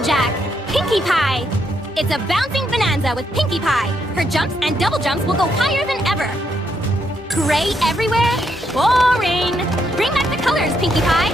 Jack, Pinkie Pie. It's a bouncing bonanza with Pinkie Pie. Her jumps and double jumps will go higher than ever. Gray everywhere? Boring. Bring back the colors, Pinkie Pie.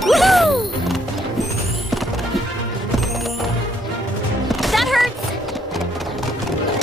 Woohoo! That hurts.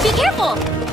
Be careful.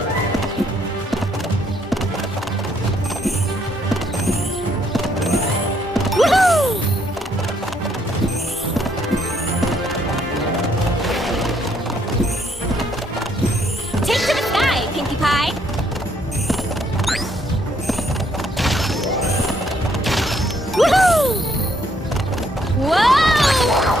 Whoa!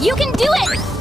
You can do it!